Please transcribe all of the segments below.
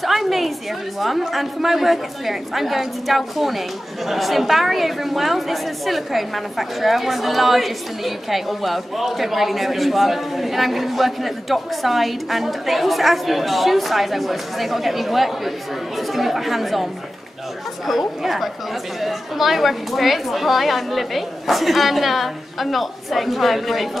So I'm Maisie, everyone, and for my work experience, I'm going to Dow Corning, which is in Barry over in Wales. It's a silicone manufacturer, one of the largest in the UK or world. Don't really know which one. And I'm going to be working at the dock side, and they also asked me what shoe size I was because they've got to get me work boots. So it's going to be quite hands-on. That's cool. Yeah. That's quite cool. For my work experience, hi, I'm Libby, and uh, I'm not saying hi, I'm Libby for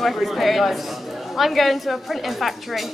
work experience. I'm going to a printing factory.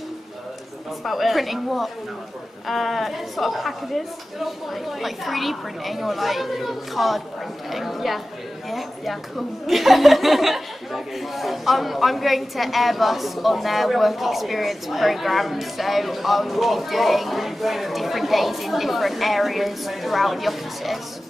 That's about it. Printing what? Uh, sort of packages. Like 3D printing or like card printing? Yeah. Yeah. Yeah. Cool. Um, I'm going to Airbus on their work experience program, so I will be doing different days in different areas throughout the offices.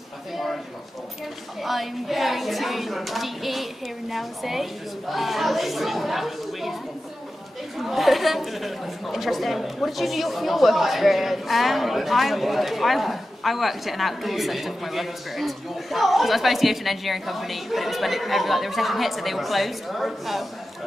I'm going to GE here in Nailsea. Interesting. What did you do for your work experience? Um, I, I, I worked at an outdoor centre for my work experience. Because I was supposed to go to an engineering company, but it was when it, every, like, the recession hit, so they were closed.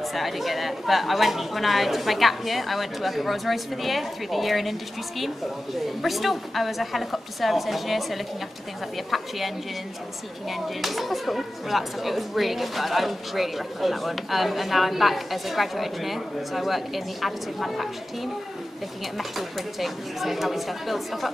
So I didn't get there. But I went when I took my gap year. I went to work at Rolls Royce for the year through the year in industry scheme. In Bristol, I was a helicopter service engineer, so looking after things like the Apache engines and the Sea King engines. That's cool. All that stuff. It was really good fun. I would really recommend that one. Um, and now I'm back as a graduate engineer, so I work in the additive manufacture team, looking at metal printing, so how we stuff build stuff up.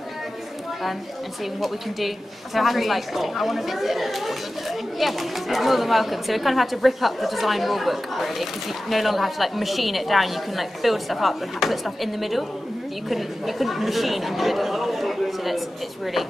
Um, and seeing what we can do. So I had like I want to visit what you're doing. yeah, it's more than welcome. So we kind of had to rip up the design rule book really, because you no longer have to like machine it down. You can like build stuff up and put stuff in the middle. that You couldn't you couldn't machine in the middle. So that's it's really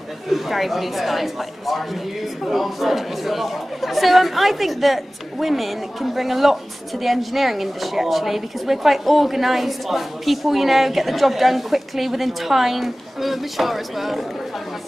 very blue sky. It's quite interesting. Interesting. So um, I think that women can bring a lot to the engineering industry actually because we're quite organised people, you know, get the job done quickly within time. And we're mature as well.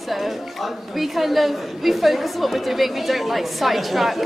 So we kind of we focus on what we're doing. We don't like sidetrack. We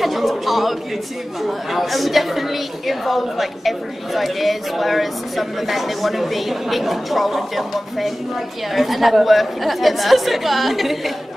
tend not to argue too much. And we definitely involve like everybody's ideas, whereas some of the men they want to be in control and doing one thing. Yeah, and then working It together. doesn't work.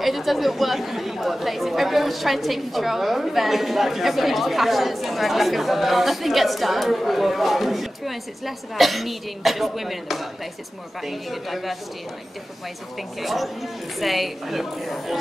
It just doesn't work in the workplace. Everyone's trying to take control, then everything just clashes and nothing gets done. To be honest, it's less about needing just women in the workplace. It's more about needing a diversity and like different ways of thinking. So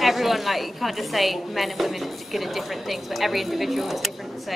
everyone like you can't just say men and women are good at different things, but every individual is different. So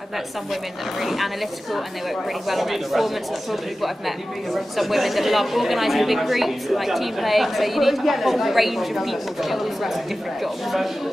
I've met some women that are really analytical and they work really well on their performance. Not talking people I've met some women that love organising big groups, like team playing. So you need a whole range of people to do all sorts of different jobs.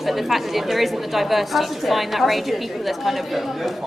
But the fact that if there isn't the diversity to find that range of people, there's kind of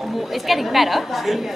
more. It's getting better,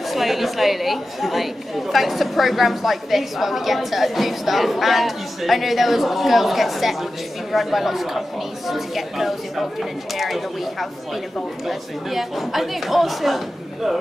slowly, slowly. Like Thanks to programs like this where we get to do stuff. And I know there was Girls Get Set, which has been run by lots of companies to get girls involved in engineering that we have been involved with. Yeah, I think also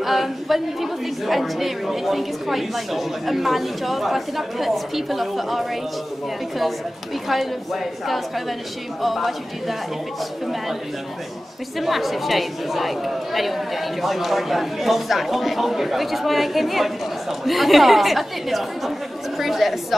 um, when people think of engineering, they think it's quite like a manly job. I think that puts people off at our age because we kind of girls kind of then assume, oh, why should you do that if it's for men? which is a massive shame because like anyone can do any job. Exactly. Which is why I came here. I think this proves it. This proves it. This is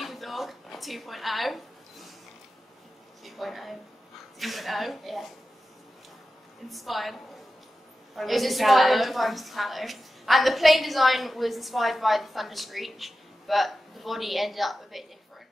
our plane. This is Dog 2.0. 2.0. 2.0. Yeah. Inspired. It was inspired by Mr. Tallow. And the plane design was inspired by the Thunderscreech, but the body ended up a bit different.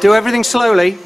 Do everything slowly.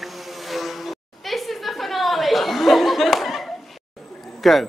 This is the finale. Go.